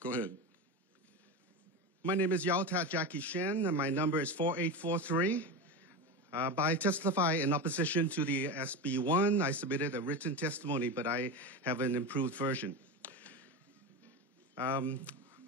Go ahead. My name is Yao Tat Jackie Shen, and my number is 4843. Uh, by testify in opposition to the SB1, I submitted a written testimony, but I have an improved version. Um,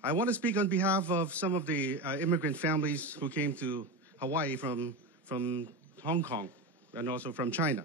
I want to speak on behalf of some of the uh, immigrant families who came to Hawaii from, from Hong Kong and also from China.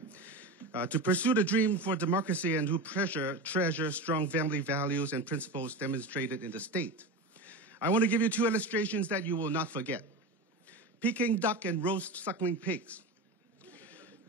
Uh, to pursue the dream for democracy and who treasure, treasure strong family values and principles demonstrated in the state. I want to give you two illustrations that you will not forget. Peking duck and roast suckling pigs.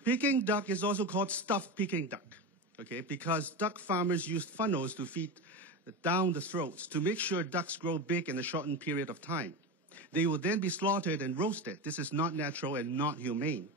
Peking duck is also called stuffed Peking duck, okay, because duck farmers use funnels to feed down the throats to make sure ducks grow big in a shortened period of time. They will then be slaughtered and roasted. This is not natural and not humane.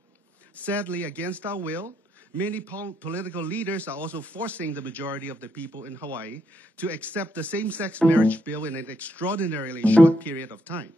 Sadly, against our will, many pol- political leaders are also forcing the majority of the people in Hawaii to accept the same-sex mm-hmm. marriage bill in an extraordinarily short period of time.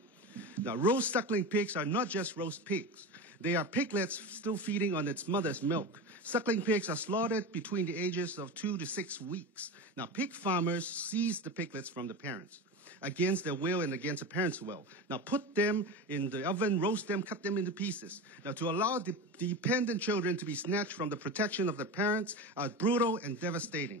Now, roast suckling pigs are not just roast pigs. They are piglets still feeding on its mother's milk. Suckling pigs are slaughtered between the ages of two to six weeks. Now, pig farmers seize the piglets from the parents against their will and against the parents' will. Now, put them in the oven, roast them, cut them into pieces. Now, to allow the dependent children to be snatched from the protection of the parents are brutal and devastating.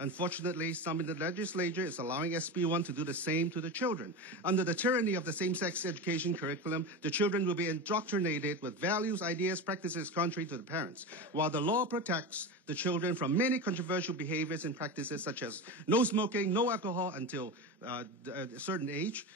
Unfortunately, some in the legislature is allowing SB1 to do the same to the children. Under the tyranny of the same-sex education curriculum, the children will be indoctrinated with values, ideas, practices contrary to the parents. While the law protects the children from many controversial behaviors and practices such as no smoking, no alcohol until uh, a certain age,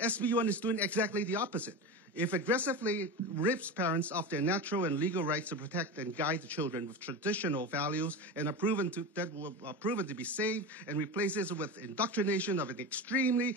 SB1 is doing exactly the opposite. If aggressively rips parents of their natural and legal rights to protect and guide the children with traditional values and are proven to, that are proven to be safe and replaces it with indoctrination of an extremely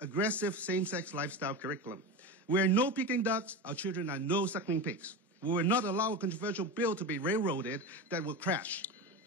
aggressive same-sex lifestyle curriculum. We are no Peking ducks, our children are no suckling pigs. We will not allow a controversial bill to be railroaded that will crash.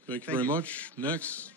Thank you Thank very you. much. Next.